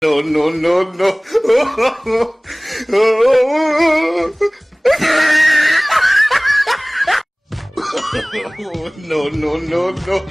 No, no, no, no. no, no, no, no.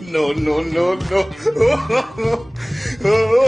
no, no, no, no.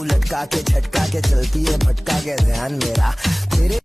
तू लटका के झटका के चलती है भटका के ध्यान मेरा तेरे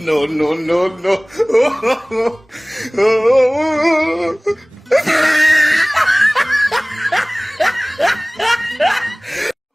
no, no, no, no.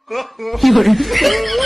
दिल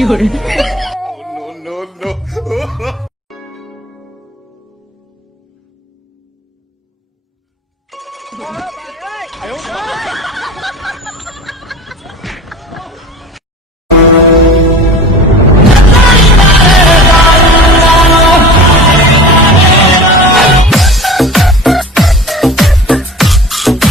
No, no, no.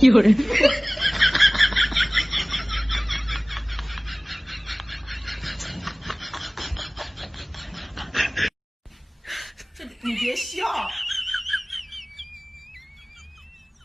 有人这你别笑。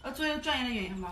要做一个专业的演员吗？